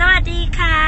สวัสดีค่ะ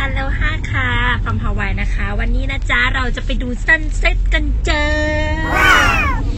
aloha ค่ะ from ฮาวายนะคะ วันนี้นะจ๊ะ เราจะไปดู sunset กันเจอ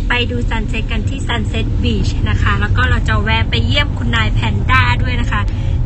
ไปดู sunset กันที่ Sunset Beach นะคะ แล้วก็เราจะแวะไปเยี่ยมคุณนายแพนด้าด้วยนะคะ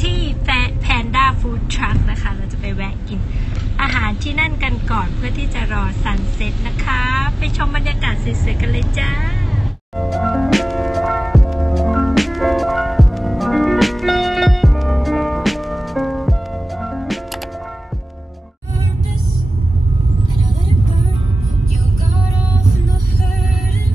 ที่แพนด้า food truck นะคะ เราจะไปแวะกินอาหารที่นั่นกันก่อนเพื่อที่จะรอ sunset นะคะ ไปชมบรรยากาศสวยๆกันเลยจ้า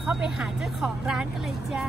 เข้าไปหาเจ้าของร้านกันเลยจ้า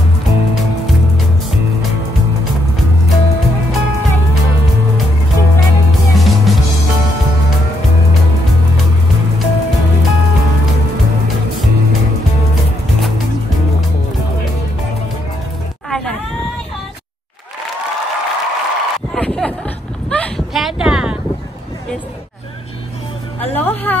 aloha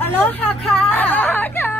aloha ค่ะค่ะ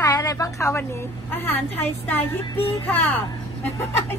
ขายอะไรบ้างคะวันนี้ อาหารไทยสไตล์ฮิปปี้ค่ะ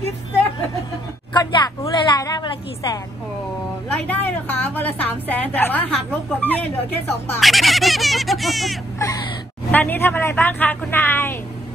ฮิปสเตอร์คนอยากรู้เลยรายได้วันละกี่แสนโอ้รายได้เหรอคะวันละสามแสนแต่ว่าหักลบกลบเบี้ยเหลือแค่สองบาท ตอนนี้ทำอะไรบ้างคะคุณนาย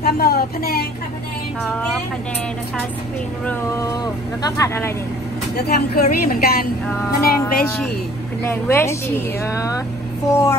ทำเออพะแนงค่ะพะแนงอ๋อ chicken พะแนงนะคะ spring roll แล้วก็ผัดอะไรเนี่ย จะทำเคอรี่เหมือนกันอ๋อ พะแนงเวจีพะแนงเวชี veggie อ๋อ for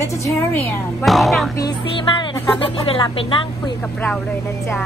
vegetarian วันนี้นางบีซี่มากเลยนะคะ ไม่มีเวลาไปนั่งคุยกับเราเลยนะจ๊ะ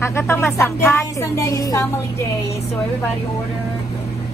อะก็ต้องมาสัมภาษณ์ถึง Sunday ที่ is family day so everybody order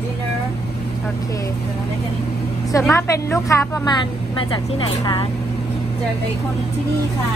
dinner โอเค แล้วกันส่วนมากเป็นลูกค้าประมาณมาจากที่ไหนคะ เจอไอ้คนที่นี่ค่ะ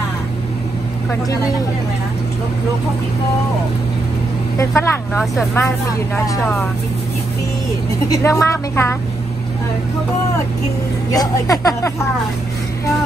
คนที่อะไรนี่ นะเขาเรียกอะไรนะlocal people เป็นฝรั่งเนาะส่วนมากไปอยู่ North Shore ฮิปปี้เรื่องมากไหมคะเออเขาก็กินเยอะเออกินเยอะค่ะก็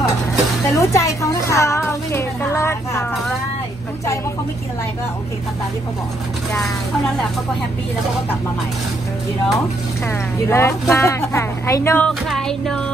แต่รู้ใจเขานะคะอ๋อโอเคก็เลิศค่ะเนอะทำได้รู้ใจว่าเขาไม่กินอะไรก็โอเคทำตามที่เขาบอกได้เท่านั้นแหละเขาก็ happy แล้วเขาก็กลับมาใหม่ you know ค่ะ You know เลิศมากค่ะ I know ค่ะ I know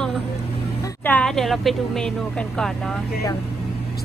จ้าเดี๋ยวเราไปดูเมนูกันก่อนเนาะโอเคเดี๋ยว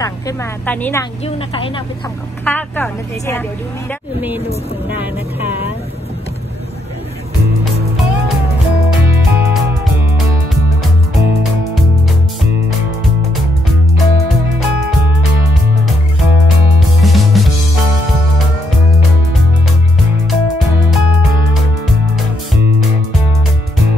สั่งขึ้นมา ตอนนี้นางยุ่งนะคะ ให้นางไปทำกับข้าวก่อนนะโอเคจ๊ะค่ะเดี๋ยวดูนี่คือเมนูของนางนะคะ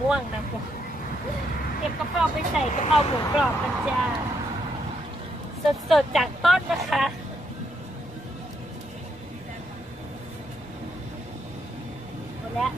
ม่วงนะผมเก็บกระเพราไปใส่กระเพราหมูกรอบกันจ้าสดๆจากต้นนะคะหมดแล้ว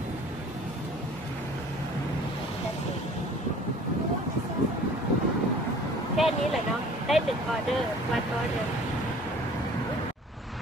แค่นี้แหละเนาะได้หนึ่งออเดอร์ one order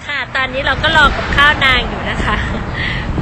ค่ะตอนนี้เราก็รอกับข้าวนางอยู่นะคะ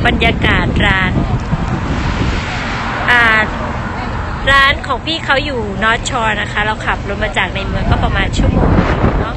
บรรยากาศร้าน ร้านของพี่เขาอยู่นอตชอร์นะคะ เราขับรถมาจากในเมืองก็ประมาณชั่วโมงหนึ่งเนาะ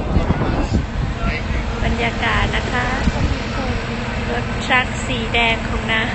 บรรยากาศนะคะ รถทรัคสีแดงของนาง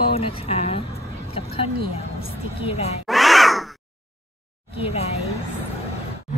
พายแอปเปิลนะคะ กับข้าวเหนียว sticky rice sticky rice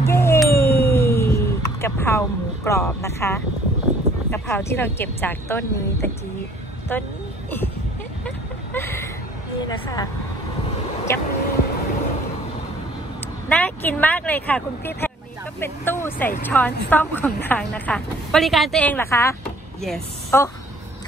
เย้กะเพราหมูกรอบนะคะกะเพราที่เราเก็บจากต้นนี้ตะกี้ต้นนี้ นี่นะคะจับน่ากินมากเลยค่ะ คุณพี่แพนนี่ก็เป็นตู้ใส่ช้อนซ่อมของนางนะคะ บริการตัวเองเหรอคะ yes โอ้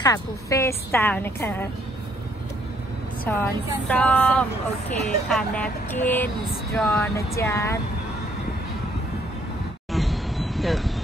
ค่ะบุฟเฟ่สไตล์นะคะ ช้อนซ่อมโอเคค่ะแนปกินสตรอนะจ๊ะ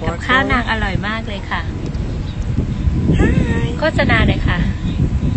กับข้าวนางอร่อยมากเลยค่ะโฆษณาหน่อยค่ะ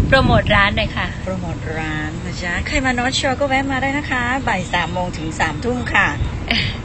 โปรโมทร้านหน่อยค่ะ โปรโมทร้านนะจ๊ะใครมานอตชอก็แวะมาได้นะคะบ่ายสามโมงถึงสามทุ่มค่ะ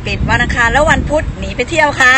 ปิดวันอังคารแล้ววันพุธหนีไปเที่ยวค่ะ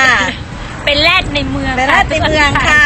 เป็นแรดในเมืองเป็นแรดในเมืองค่ะ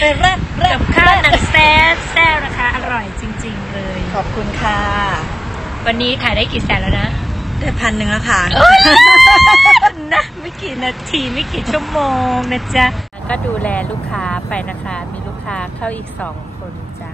เป็นแรดแรกัดบข้าวนางแซ่บแซ่บนะคะ อร่อยจริง ๆ เลย ขอบคุณค่ะ วันนี้ขายได้กี่แสนแล้วนะได้พันหนึ่งแล้วค่ะนะไม่กี่นาทีไม่กี่ชั่วโมงนะจ๊ะ ก็ดูแลลูกค้าไปนะคะ มีลูกค้าเข้าอีกสองคนจ้ะ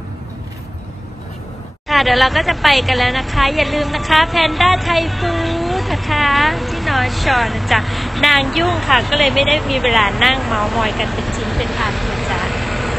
ค่ะเดี๋ยวเราก็จะไปกันแล้วนะคะ อย่าลืมนะคะแพนด้าไทยฟู้ด นะคะที่นอนชอนนะจ๊ะนางยุ่งค่ะ ก็เลยไม่ได้มีเวลานั่งเมาส์มอยกันเป็นชิ้นเป็นอันนะจ๊ะ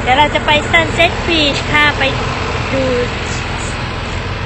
เดี๋ยวเราจะไป Sunset Beach ค่ะไปดู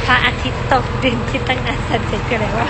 พระอาทิตย์ตกดินที่ตั้งนาน Sunset กันเลยว่า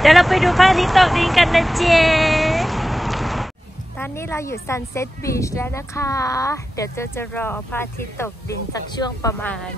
เดี๋ยวเราไปดูพระอาทิตย์ตกดินกันนะเจ๊ตอนนี้เราอยู่ Sunset Beach แล้วนะคะ เดี๋ยวจะจะรอพระอาทิตย์ตกดินสักช่วงประมาณ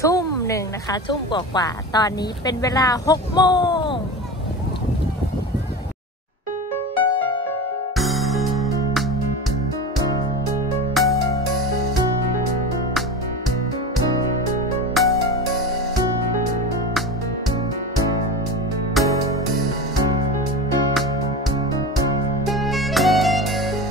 ทุ่มหนึ่งนะคะ ทุ่มกว่าๆตอนนี้เป็นเวลา6โมง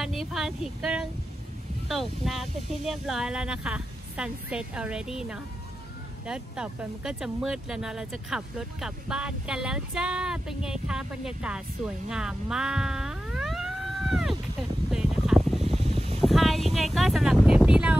อนนี้พระอาทิตย์ก็ตกน้ำเป็นที่เรียบร้อยแล้วนะคะ sunset already เนาะแล้วต่อไปมันก็จะมืดแล้วเนาะเราจะขับรถกลับบ้านกันแล้วจ้า เป็นไงคะ บรรยากาศสวยงามมากเลยนะคะค่ะยังไงก็สำหรับคลิปนี้เรา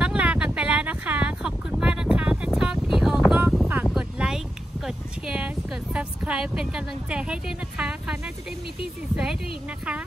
ต้องลากันไปแล้วนะคะ ขอบคุณมากนะคะ ถ้าชอบวิดีโอก็ฝากกดไลค์ กดแชร์ กด subscribe เป็นกำลังใจให้ด้วยนะคะคราวหน่าจะได้มีที่สวยๆให้ดูอีกนะคะ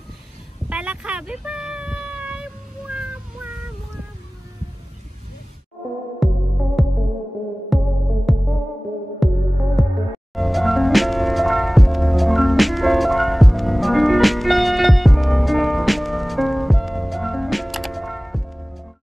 ไปละค่ะ บ๊ายบาย